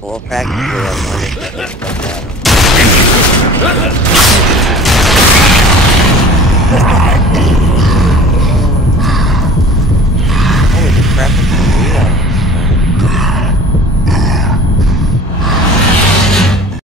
well, practically, I'm.